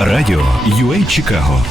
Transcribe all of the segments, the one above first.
Радіо UA Чикаго.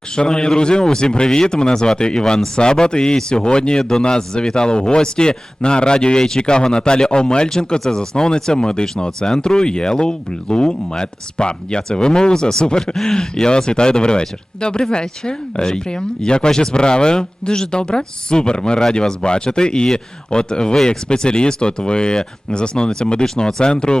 Шановні друзі, усім привіт! Мене звати Іван Сабат, і сьогодні до нас завітала в гості на радіо «Ей Чикаго Наталі Омельченко. Це засновниця медичного центру Yellow Blue Med Spa. Я це вимовив, це супер. Я вас вітаю, добрий вечір. Добрий вечір. Дуже Е, приємно. Як ваші справи? Дуже добре. Супер, ми раді вас бачити. І от ви, як спеціаліст, от ви засновниця медичного центру,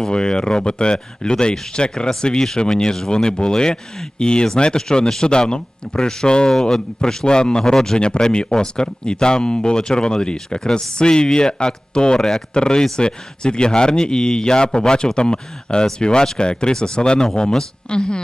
ви робите людей ще красивішими, ніж вони були. І знаєте, що нещодавно прийшов прийшло нагородження премії Оскар, і там була червона доріжка. Красиві актори, актриси, всі такі гарні. І я побачив там е, співачка, актриса Селена Гомес,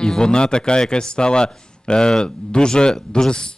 і вона така якась стала. Е, дуже дуже с-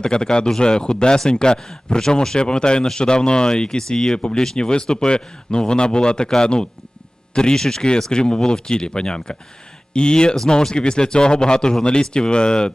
така така дуже худесенька. Причому що я пам'ятаю нещодавно якісь її публічні виступи. Ну вона була така, ну трішечки, скажімо, було в тілі панянка. І знову ж таки, після цього багато журналістів е,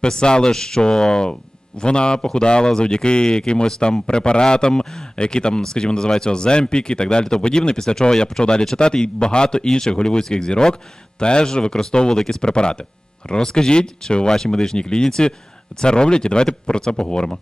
писали, що вона похудала завдяки якимось там препаратам, які там, скажімо, називаються Оземпік і так далі, то подібне. Після чого я почав далі читати, і багато інших голівудських зірок теж використовували якісь препарати. Розкажіть, чи у вашій медичній клініці це роблять, і давайте про це поговоримо.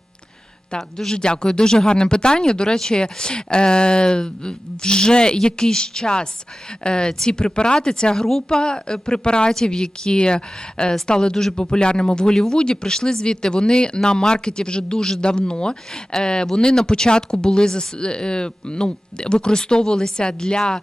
Так, дуже дякую. Дуже гарне питання. До речі, е, вже якийсь час е, ці препарати, ця група е, препаратів, які стали дуже популярними в Голлівуді, прийшли звідти. Вони на маркеті вже дуже давно. Вони на початку були ну, використовувалися для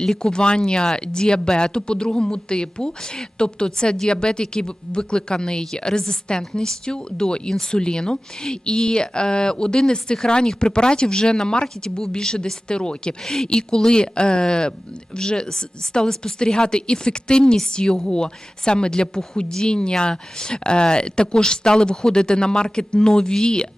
лікування діабету по другому типу. Тобто, це діабет, який викликаний резистентністю до інсуліну. І е, один із цих ранніх препаратів вже на маркеті був більше 10 років. І коли е, вже стали спостерігати ефективність його саме для похудіння, е, також стали виходити на маркет нові е,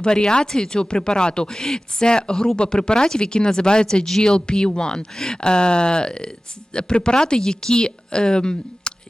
варіації цього препарату. Це група препаратів, які називаються GLP-1. Е, препарати, які ем,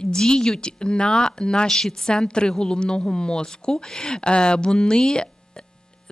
діють на наші центри головного мозку. Е, Вони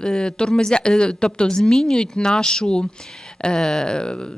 е, тормозя, е, тобто змінюють нашу,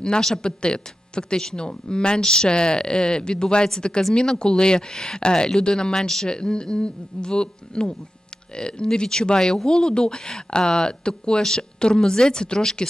наш апетит. Фактично менше відбувається така зміна, коли людина менше ну. Не відчуває голоду, також тормозиться трошки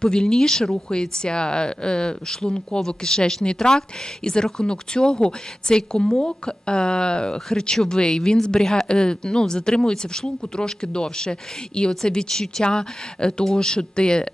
повільніше рухається е, шлунково-кишечний тракт, і за рахунок цього цей комок е, харчовий він зберігає, е, ну, затримується в шлунку трошки довше. І оце відчуття того, що ти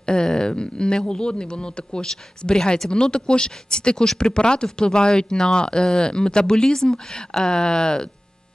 не голодний, воно також зберігається. Воно також ці також препарати впливають на метаболізм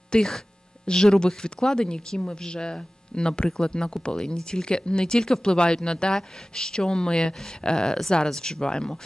тих жирових відкладень, які ми вже. Наприклад, накупили не тільки не тільки впливають на те, що ми е, зараз вживаємо.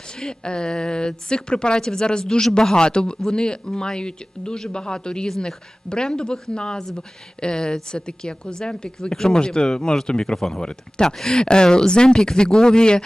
Е, цих препаратів зараз дуже багато. Вони мають дуже багато різних брендових назв. Е, це такі як Оземпік, Якщо можете, можете мікрофон говорити. так, е, Земпік, Вігові, е,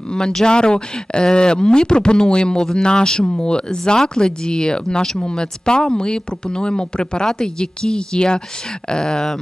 Манджаро. Е, Ми пропонуємо в нашому закладі, в нашому медспа, ми пропонуємо препарати, які є е,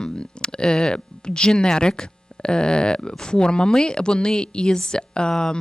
е, Формами вони із е, е,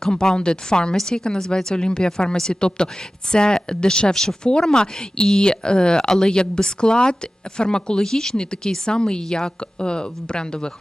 compounded pharmacy, яка називається Olympia Pharmacy, тобто це дешевша форма, і, е, але якби склад фармакологічний такий самий, як в брендових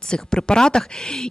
цих препаратах.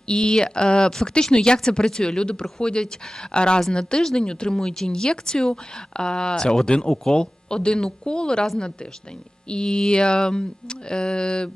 І е, фактично, як це працює? Люди приходять раз на тиждень, отримують ін'єкцію. Е, Це один укол. Один укол раз на тиждень. І е, е,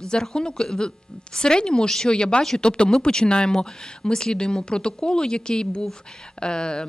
за рахунок в середньому, що я бачу, тобто ми починаємо, ми слідуємо протоколу, який був е, е,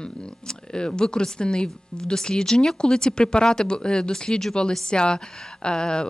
використаний в дослідженнях, коли ці препарати е, досліджувалися е,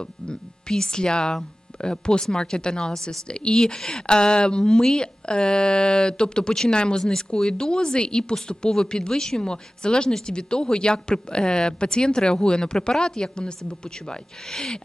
після. Е, Post-market analysis. І е, ми е, тобто починаємо з низької дози і поступово підвищуємо в залежності від того, як е, пацієнт реагує на препарат, як вони себе почувають.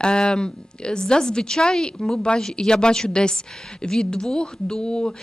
Е, зазвичай ми бач, я бачу десь від 2 до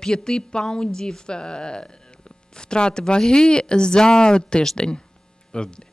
5 паундів е, втрати ваги за тиждень.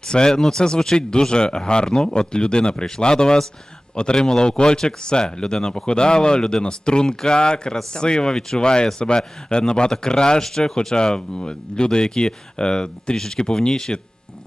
Це, ну, це звучить дуже гарно. От людина прийшла до вас, Отримала укольчик, все, людина похудала, людина струнка, красива, відчуває себе е, набагато краще. Хоча люди, які е, трішечки повніші,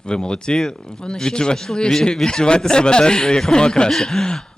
ви молодці, Вони ще відчува- відчувайте себе теж якомога краще.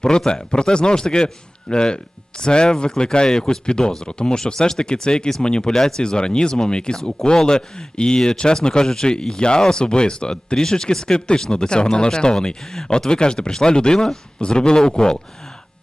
Проте, проте, знову ж таки, е, це викликає якусь підозру, тому що все ж таки це якісь маніпуляції з організмом, якісь уколи. І, чесно кажучи, я особисто трішечки скептично до Так, цього так, налаштований. От ви кажете, прийшла людина, зробила укол.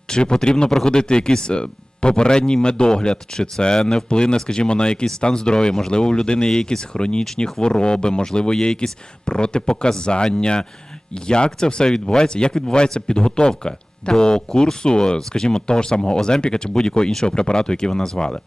Чи потрібно проходити якийсь е, попередній медогляд, чи це не вплине, скажімо, на якийсь стан здоров'я? Можливо, у людини є якісь хронічні хвороби, можливо, є якісь протипоказання. Як це все відбувається? Як відбувається підготовка Так. до курсу, скажімо, того ж самого Оземпіка чи будь-якого іншого препарату, який ви назвали?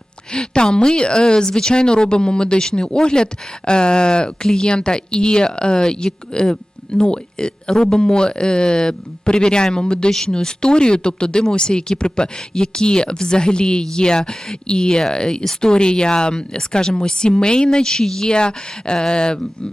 Та ми е, звичайно робимо медичний огляд е, клієнта і е, ну, е, робимо, е, перевіряємо медичну історію, тобто дивимося, які які взагалі є і е, історія, скажімо, сімейна, чи є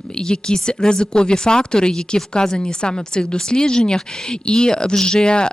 якісь ризикові фактори, які вказані саме в цих дослідженнях, і вже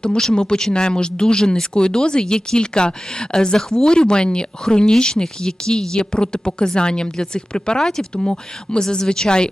тому, що ми починаємо з дуже низької дози. Є кілька захворювань хронічних, які є протипоказанням для цих препаратів. Тому ми зазвичай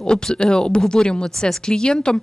обговорюємо це з клієнтом.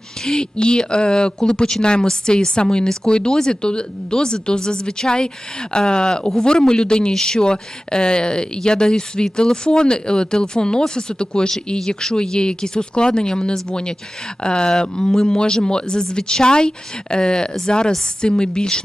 І е, коли починаємо з цієї самої низької дози, то дози, то зазвичай е, говоримо людині, що е, я даю свій телефон, е, телефон офісу також, і якщо є якісь ускладнення, мене дзвонять. Е, ми можемо зазвичай е, зараз з цими більш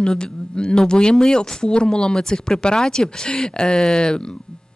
новими формулами цих препаратів. Е,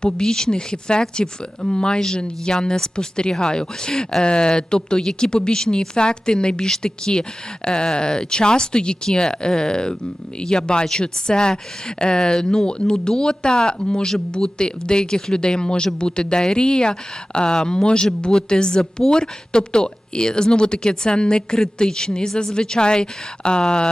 Побічних ефектів майже я не спостерігаю. Е, тобто, які побічні ефекти найбільш такі е, часто, які е, я бачу, це е, ну, нудота, може бути в деяких людей може бути діарія, е, може бути запор. Тобто, і, знову таки, це не критичний зазвичай е,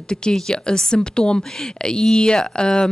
такий симптом. І е,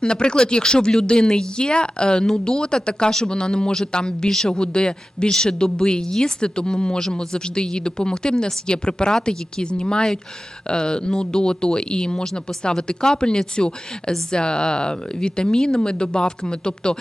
Наприклад, якщо в людини є е, нудота, така, що вона не може там більше годи, більше доби їсти, то ми можемо завжди їй допомогти. В нас є препарати, які знімають е, нудоту, і можна поставити капельницю з е, вітамінами, добавками. Тобто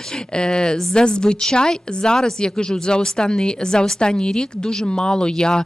зазвичай зараз я кажу, за останній за останній рік дуже мало я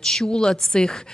чула цих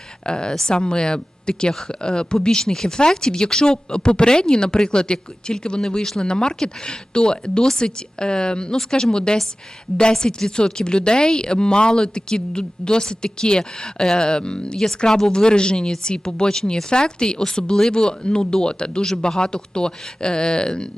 саме таких е, побічних ефектів. Якщо попередні, наприклад, як тільки вони вийшли на маркет, то досить, е, ну скажімо, десь 10% людей мали такі досить такі е, яскраво виражені ці побочні ефекти, і особливо нудота. Дуже багато хто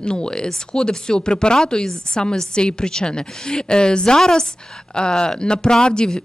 ну, сходив з цього препарату із саме з цієї причини. Зараз направді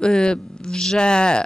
вже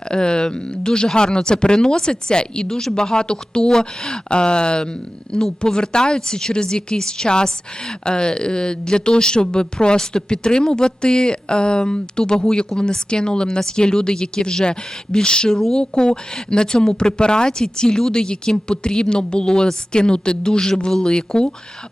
дуже гарно це переноситься, і дуже багато хто е, ну, повертаються через якийсь час е, е, для того, щоб просто підтримувати е, ту вагу, яку вони скинули. В нас є люди, які вже більше року на цьому препараті. Ті люди, яким потрібно було скинути дуже велику е,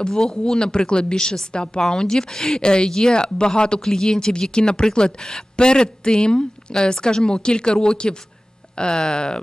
вагу, наприклад, більше 100 паундів. Е, Є багато клієнтів, які, наприклад, перед тим, е, скажімо, кілька років. Е,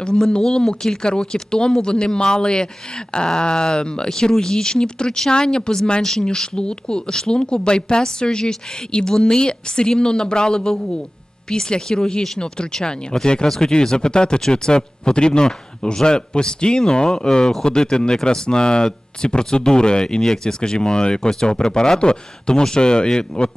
В минулому кілька років тому вони мали е, хірургічні втручання по зменшенню шлунку, шлунку bypass surgeries, і вони все рівно набрали вагу після хірургічного втручання. От я якраз хотів запитати, чи це потрібно вже постійно е, ходити якраз на ці процедури ін'єкції, скажімо, якогось цього препарату, тому що от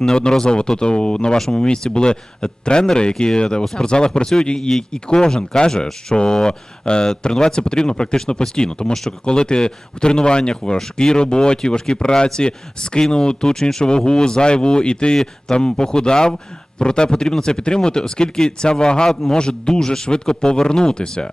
неодноразово тут у- на вашому місці були тренери, які е, у спортзалах працюють, і, і кожен каже, що е, тренуватися потрібно практично постійно, тому що коли ти в тренуваннях, в важкій роботі, важкій праці скинув ту чи іншу вагу, зайву, і ти там похудав. Проте потрібно це підтримувати, оскільки ця вага може дуже швидко повернутися.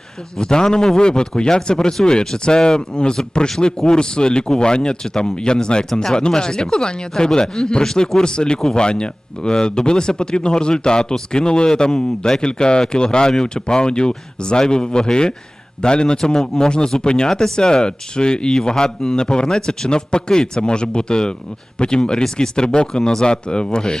В даному випадку, як це працює? Чи це з- пройшли курс лікування, чи там я не знаю, як це називається. Ну, менше з тим. лікування, Хай так. буде. Пройшли курс лікування, е, добилися потрібного результату, скинули там декілька кілограмів чи паундів зайвої ваги. Далі на цьому можна зупинятися, чи і вага не повернеться, чи навпаки, це може бути потім різкий стрибок назад е, ваги.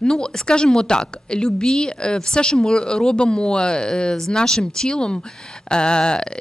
Ну, скажімо так, любі, е, все, що ми робимо е, з нашим тілом,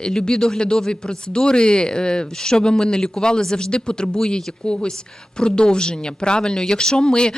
любі доглядові процедури, що би ми не лікували, завжди потребує якогось продовження. Правильно, якщо ми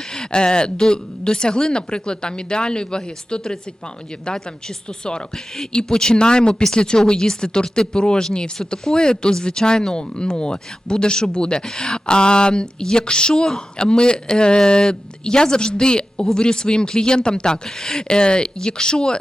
досягли, наприклад, там ідеальної ваги 130 паундів, да, там, чи 140, і починаємо після цього їсти торти, порожні і все таке, то звичайно ну, буде, що буде. А якщо ми, е, я завжди говорю своїм клієнтам так: е, якщо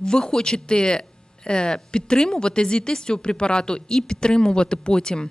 ви хочете е, підтримувати, зійти з цього препарату і підтримувати потім.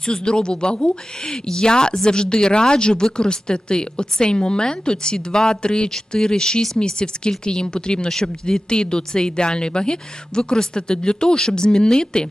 Цю здорову вагу я завжди раджу використати оцей момент, оці 2, 3, 4, 6 місяців, скільки їм потрібно, щоб дійти до цієї ідеальної ваги, використати для того, щоб змінити.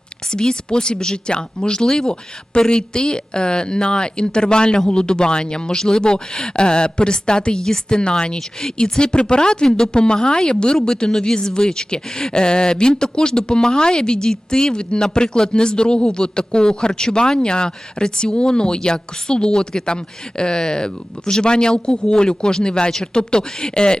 Свій спосіб життя, можливо, перейти е, на інтервальне голодування, можливо, е, перестати їсти на ніч. І цей препарат він допомагає виробити нові звички. Е, він також допомагає відійти від, наприклад, нездорового такого харчування, раціону, як солодке, там е, вживання алкоголю кожен вечір. Тобто е,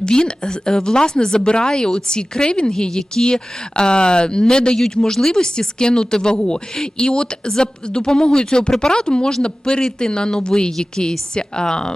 він е, власне забирає оці крейвінги, які е, не дають можливості скинути вагу. І от за допомогою цього препарату можна перейти на новий якийсь а,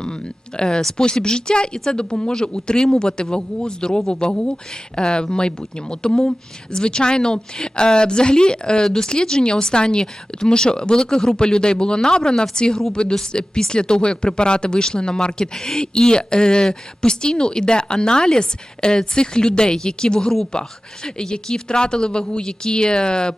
е, спосіб життя, і це допоможе утримувати вагу, здорову вагу е, в майбутньому. Тому, звичайно, е, взагалі е, дослідження останні, тому що велика група людей була набрана в ці групи дос- після того, як препарати вийшли на маркет, і е, постійно йде аналіз е, цих людей, які в групах, які втратили вагу, які е,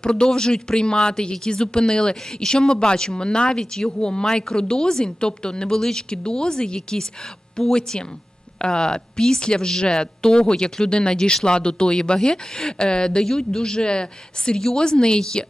продовжують приймати, які зупинили. І що ми бачимо? Навіть його майкродозінь, тобто невеличкі дози, якісь потім. Е, Після вже того, як людина дійшла до тої ваги, е, дають дуже серйозний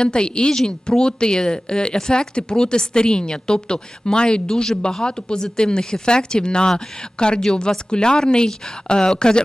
антиейджінг проти е, ефекти проти старіння, тобто мають дуже багато позитивних ефектів на кардіоваскулярний,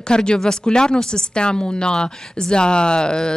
кардіоваскулярну систему, на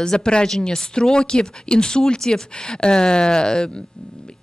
запередження строків, інсультів.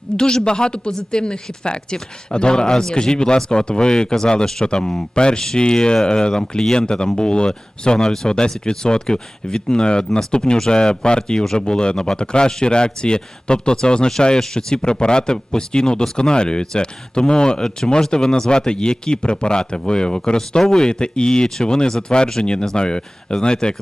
Дуже багато позитивних ефектів. А добре, а скажіть, будь ласка, от ви казали, що там перші е, там клієнти там було всього на всього 10%, від е, наступні вже партії вже були набагато кращі реакції. Тобто це означає, що ці препарати постійно вдосконалюються. Тому е, чи можете ви назвати, які препарати ви використовуєте, і чи вони затверджені, не знаю, знаєте, як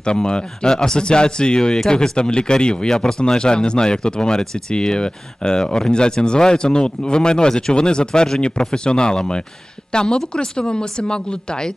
там асоціацією якихось там лікарів? Я просто на жаль Так. не знаю, як тут в Америці ці е, організації називаються. Ну ви маєте на увазі, чи вони затверджені професіоналами? Так, ми використовуємо семаглутайд.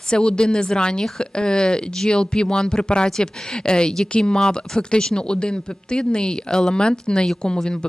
Це один із ранніх е, GLP-1 препаратів, е, який мав фактично один пептидний елемент, на якому він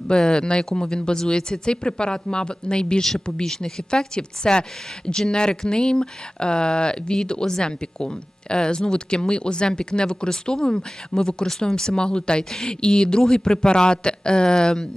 на якому він базується. Цей препарат мав найбільше побічних ефектів. Це generic name е, від Оземпіку. Е, Знову таки, ми Оземпік не використовуємо, ми використовуємо семаглутайд. І другий препарат е,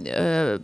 е,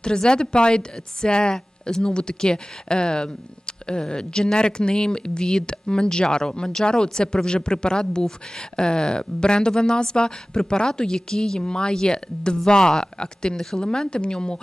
Трезедепайд це знову таки. Е, Generic name від Manjaro. Manjaro – це вже препарат був е, брендова назва препарату, який має два активних елементи в ньому,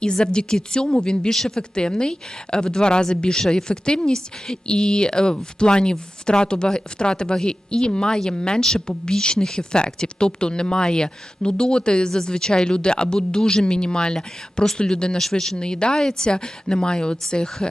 і завдяки цьому він більш ефективний, е, в два рази більша ефективність і в плані втрату ваги, втрати ваги, і має менше побічних ефектів. Тобто немає нудоти, зазвичай люди або дуже мінімальна. Просто людина швидше не їдається, немає оцих.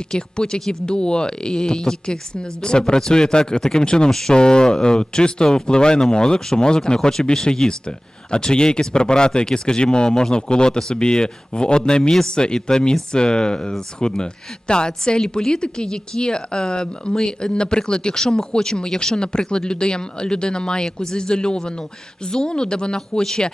Таких потягів до Тобто якихось Це працює так таким чином, що е, чисто впливає на мозок, що мозок Так. не хоче більше їсти. А чи є якісь препарати, які, скажімо, можна вколоти собі в одне місце, і те місце е, схудне? Так, це ліполітики, які е, ми, наприклад, якщо ми хочемо, якщо, наприклад, людина, людина має якусь ізольовану зону, де вона хоче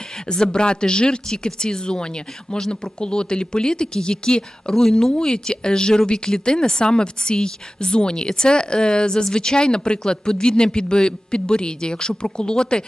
забрати жир тільки в цій зоні, можна проколоти ліполітики, які руйнують е, жирові клітини саме в цій зоні. І це зазвичай, наприклад, подвідне підбо- підборіддя. Якщо проколоти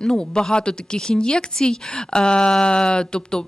ну, багато таких ін'єкцій, е, тобто.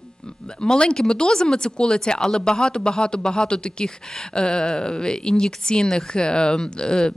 Маленькими дозами це колиться, але багато, багато, багато таких е, ін'єкційних е, е,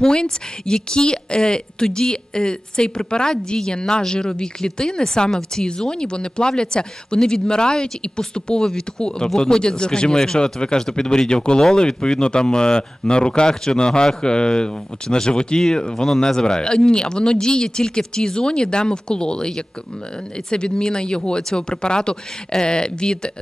points, які е, тоді е, цей препарат діє на жирові клітини саме в цій зоні. Вони плавляться, вони відмирають і поступово відху... Тобто, виходять з скажімо, якщо от ви кажете, підборіддя вкололи, відповідно там е, на руках чи ногах е, чи на животі воно не забирає. Е, Ні, воно діє тільки в тій зоні, де ми вкололи. Як е, це відміна його цього препарату е, від,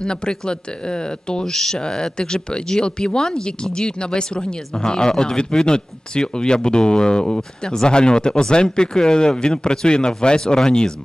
наприклад, е, того ж е, тих же GLP-1, які діють на весь організм. Ага, а от відповідно, ці я буду е, Так. загальнювати. Оземпік е, він працює на весь організм.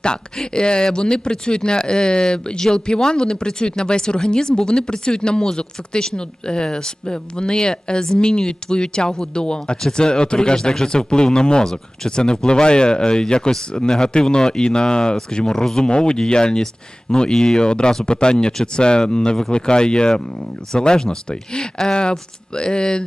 Так, е, вони працюють на е, GLP-1, вони працюють на весь організм, бо вони працюють на мозок. Фактично, е, вони змінюють твою тягу до А чи це, от ви кажете, якщо це вплив на мозок, чи це не впливає якось негативно і на, скажімо, розумову діяльність? Ну і одразу питання, чи це не викликає залежностей?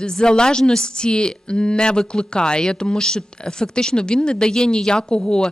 Залежності не викликає, тому що фактично він не дає ніякого.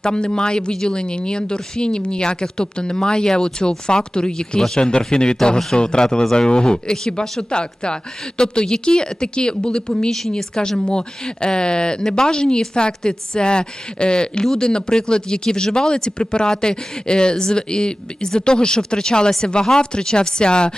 Там немає виділення ні ендорфінів, ніяких, тобто немає оцього фактору, який Хіба що ендорфіни від Так. того, що втратили зайву вагу? Е, Хіба що так, так. Тобто, які такі були помічені, скажімо, е, небажані ефекти, це е, люди, наприклад, які вживали ці препарати з- і- із-за того, що втрачалася вага, втрачався.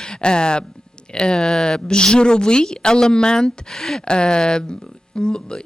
Жировий елемент.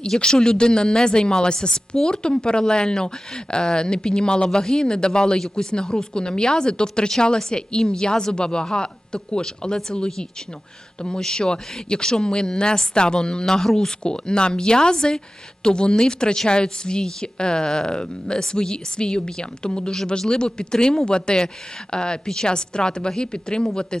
Якщо людина не займалася спортом паралельно, е, не піднімала ваги, не давала якусь нагрузку на м'язи, то втрачалася і м'язова вага також, але це логічно, тому що якщо ми не ставимо нагрузку на м'язи, то вони втрачають свій, е, свої, свій об'єм. Тому дуже важливо підтримувати е, під час втрати ваги, підтримувати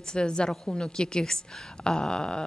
це за рахунок якихось. Е,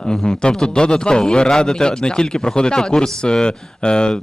Угу. Тобто ну, додатково ваги ви радите не там. тільки проходити Так, курс, е, е,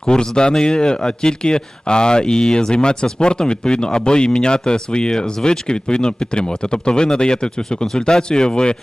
курс даний, е, а тільки а і займатися спортом, відповідно, або і міняти свої звички, відповідно підтримувати. Тобто ви надаєте цю всю консультацію. Ви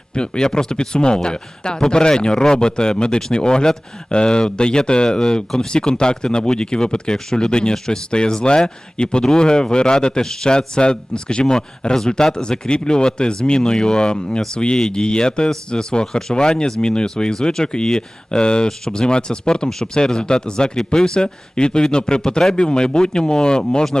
я просто підсумовую. Так, так, Попередньо робите медичний огляд, е, даєте е, всі контакти на будь-які випадки, якщо людині щось стає зле. І по-друге, ви радите ще це, скажімо, результат закріплювати зміною своєї дієти, свого харчування, зміною своїх звичок, і е, щоб займатися спортом, щоб цей результат закріпився. І відповідно при потребі в майбутньому можна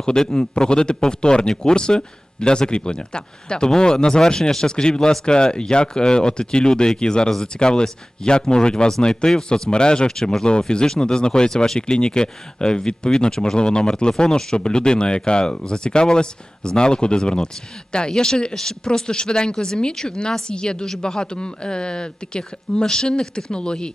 ходити проходити повторні курси для закріплення. Так, так. Тому на завершення ще скажіть, будь ласка, як е, от ті люди, які зараз зацікавились, як можуть вас знайти в соцмережах чи можливо фізично, де знаходяться ваші клініки, е, відповідно, чи можливо номер телефону, щоб людина, яка зацікавилась, знала, куди звернутися. Так, я ще ш- просто швиденько замічу. В нас є дуже багато м, е, таких машинних технологій.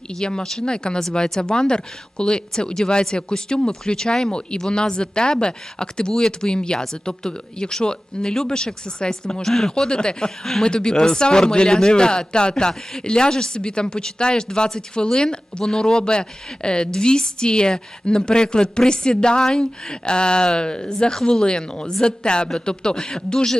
І є машина, яка називається Вандер. Коли це одягається як костюм, ми включаємо, і вона за тебе активує твої м'язи. Тобто, якщо не любиш ексерсайз, ти можеш приходити. Ми тобі Е, поставимо ляж, та, та, та. ляжеш собі там, почитаєш 20 хвилин. Воно робить е, 200, наприклад, присідань е, за хвилину за тебе. Тобто дуже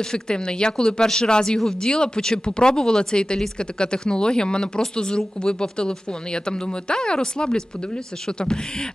ефективно. Я коли перший раз його вділа, попробувала це італійська така технологія. в мене просто з рук випав телефон. Я там думаю, та я розслаблюсь, подивлюся, що там.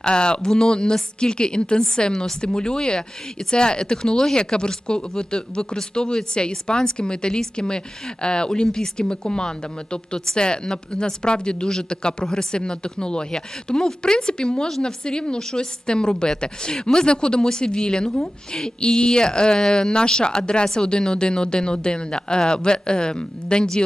Е, воно наскільки інтенсивно стимулює, і це технологія, яка вит- використовується іспанськими, італійськими е, олімпійськими командами. Тобто, це на- насправді дуже така прогресивна технологія. Тому, в принципі, можна все рівно щось з тим робити. Ми знаходимося в Вілінгу, і е, наша адреса 1111 е, е, Данді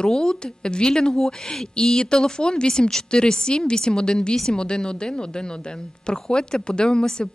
Роуд в Вілінгу. І телефон 847 818 1111. Приходьте, подивимося,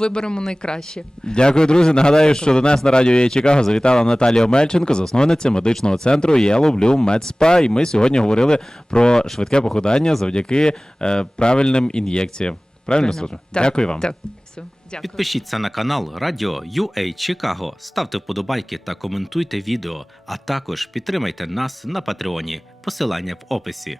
виберемо найкраще. Дякую, друзі. Нагадаю, що до нас на радіо «Я Чикаго завітала Наталія Омельченко, засновниця медичного центру Yellow Blue Med І ми сьогодні говорили про швидке похудання завдяки е, правильним ін'єкціям. Правильно служу? Так, Дякую вам. Так, все, дякую. Підпишіться на канал Радіо UA Чикаго, ставте вподобайки та коментуйте відео, а також підтримайте нас на Патреоні. Посилання в описі.